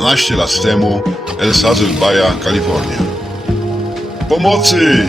12 lat temu El Saddle Baya, Kalifornia. Pomocy!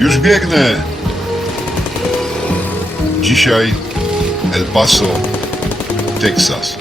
Już biegnę! Dzisiaj El Paso, Teksas.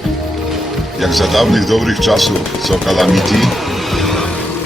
Jak za dawnych dobrych czasów, co Calamity?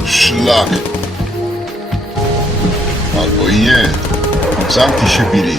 Szlak! Albo i nie. Zamknij się, Billy.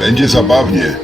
Będzie zabawnie.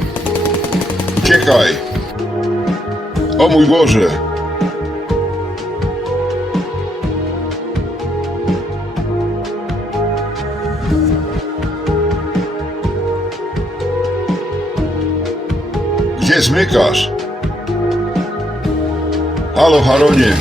Uciekaj! O mój Boże! Gdzie zmykasz? Halo, Haronie.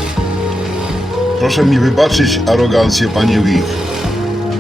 Proszę mi wybaczyć arogancję, panie Wick.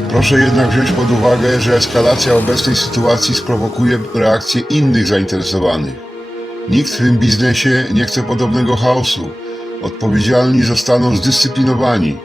Proszę jednak wziąć pod uwagę, że eskalacja obecnej sytuacji sprowokuje reakcję innych zainteresowanych. Nikt w tym biznesie nie chce podobnego chaosu. Odpowiedzialni zostaną zdyscyplinowani.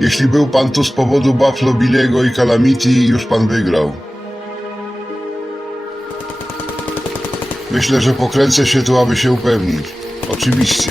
Jeśli był pan tu z powodu Buffalo Billego i Calamity, już pan wygrał. Myślę, że pokręcę się tu, aby się upewnić. Oczywiście.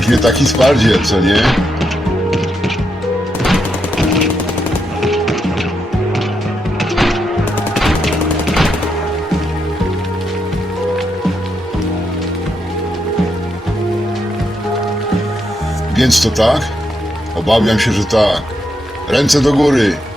Już nie taki twardziel, co nie? Więc to tak? Obawiam się, że tak. Ręce do góry.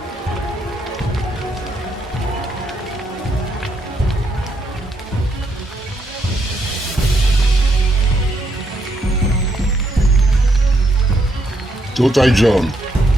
Tutaj John.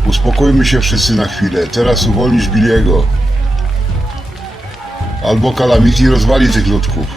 Uspokójmy się wszyscy na chwilę. Teraz uwolnisz Billiego. Albo Calamity rozwali tych ludków.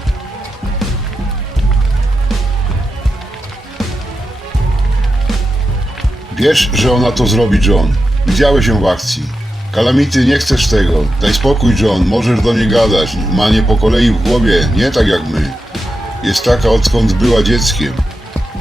Wiesz, że ona to zrobi, John. Widziałeś ją w akcji. Calamity, nie chcesz tego. Daj spokój, John. Możesz do niej gadać. Ma nie po kolei w głowie. Nie tak jak my. Jest taka, odkąd była dzieckiem.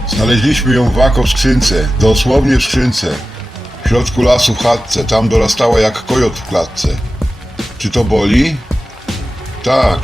Znaleźliśmy ją w Wako w skrzynce, dosłownie w skrzynce. W środku lasu w chatce, tam dorastała jak kojot w klatce. Czy to boli? Tak,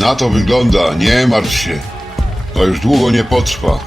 na to wygląda, nie martw się. To już długo nie potrwa.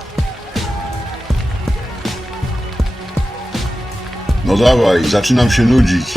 No dawaj, zaczynam się nudzić.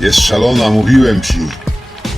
Jest szalona, mówiłem ci.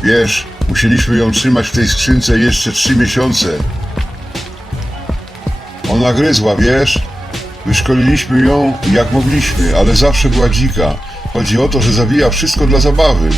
Wiesz, musieliśmy ją trzymać w tej skrzynce jeszcze trzy miesiące. Ona gryzła, wiesz? Wyszkoliliśmy ją jak mogliśmy, ale zawsze była dzika. Chodzi o to, że zabija wszystko dla zabawy.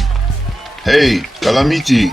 Hej, Calamity!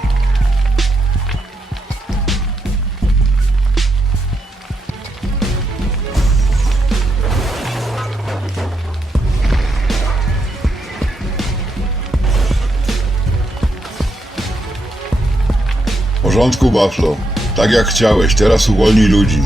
W porządku, Buffalo. Tak jak chciałeś, teraz uwolnij ludzi.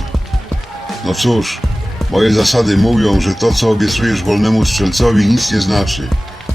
No cóż, moje zasady mówią, że to, co obiecujesz wolnemu strzelcowi, nic nie znaczy.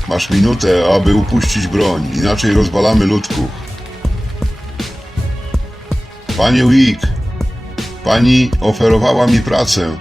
Masz minutę, aby upuścić broń, inaczej rozwalamy ludków. Panie Wick, pani oferowała mi pracę.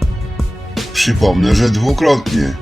Przypomnę, że dwukrotnie.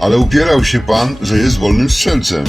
Ale upierał się pan, że jest wolnym strzelcem.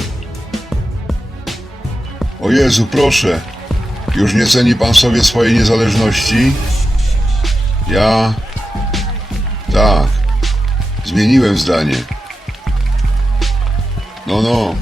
O Jezu, proszę, już nie ceni pan sobie swojej niezależności? Ja. Tak. Zmieniłem zdanie. No, no.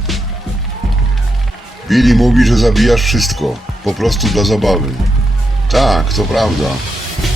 Billy mówi, że zabijasz wszystko. Po prostu dla zabawy. Tak, to prawda.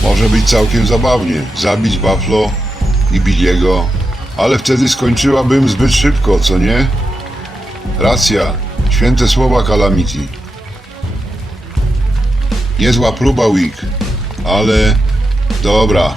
Może być całkiem zabawnie. Zabić Buffalo i Billiego. Ale wtedy skończyłabym zbyt szybko, co nie? Racja. Święte słowa Calamity. Niezła próba, Wick, ale dobra.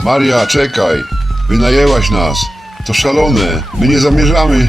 Maria, czekaj. Wynajęłaś nas. To szalone. My nie zamierzamy.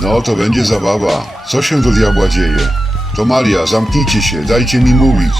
No, to będzie zabawa. Co się do diabła dzieje? To Maria, zamknijcie się, dajcie mi mówić.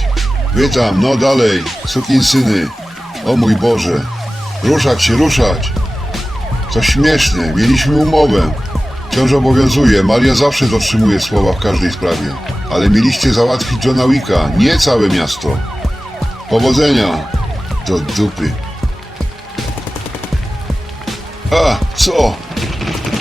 Wy tam, no dalej, syny. O mój Boże. Ruszać się, ruszać. To śmieszne, mieliśmy umowę. Wciąż obowiązuje, Maria zawsze dotrzymuje słowa w każdej sprawie. Ale mieliście załatwić Johna Wicka, nie całe miasto. Powodzenia. Do dupy. A, co?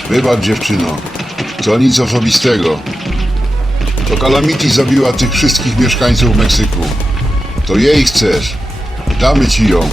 Wybacz dziewczyno. To nic osobistego. To Calamity zabiła tych wszystkich mieszkańców Meksyku. To jej chcesz. Damy ci ją.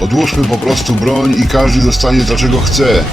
Odłóżmy po prostu broń i każdy dostanie to, czego chce.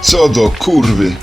Co do kurwy.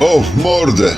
O, w mordę.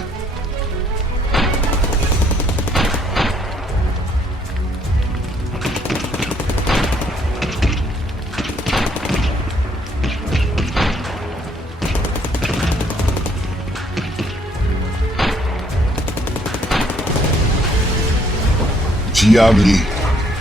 Diabli,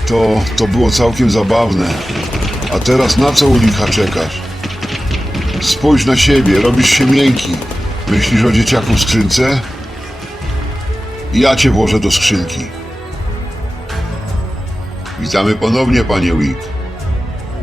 to, to było całkiem zabawne. A teraz na co u licha czekasz? Spójrz na siebie, robisz się miękki. Myślisz o dzieciaku w skrzynce? Ja cię włożę do skrzynki. Witamy ponownie, panie Wick.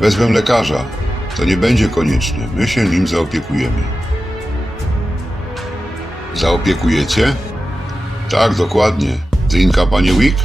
Wezmę lekarza. To nie będzie konieczne. My się nim zaopiekujemy. Zaopiekujecie? Tak, dokładnie. Drinka, panie Wick?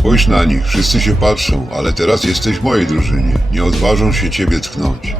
Spójrz na nich, wszyscy się patrzą, ale teraz jesteś w mojej drużynie. Nie odważą się ciebie tknąć.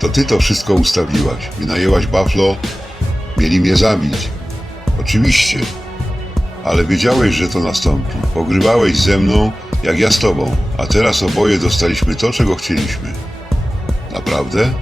To ty to wszystko ustawiłaś. Wynajęłaś Buffalo, mieli mnie zabić. Oczywiście. Ale wiedziałeś, że to nastąpi. Pogrywałeś ze mną, jak ja z tobą. A teraz oboje dostaliśmy to, czego chcieliśmy. Naprawdę?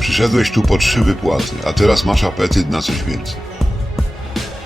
Przyszedłeś tu po trzy wypłaty, a teraz masz apetyt na coś więcej.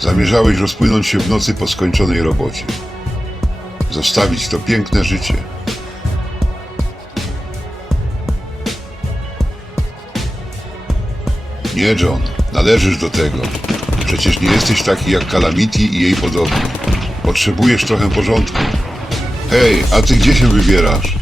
Zamierzałeś rozpłynąć się w nocy po skończonej robocie. Zostawić to piękne życie. Nie, John, należysz do tego. Przecież nie jesteś taki jak Calamity i jej podobni. Potrzebujesz trochę porządku. Hej, a ty gdzie się wybierasz?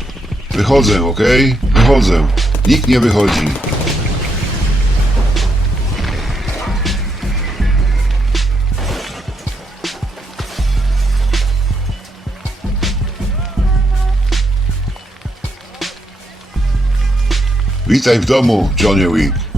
Wychodzę, okej? Wychodzę. Nikt nie wychodzi. Witaj w domu, Johnny Wick.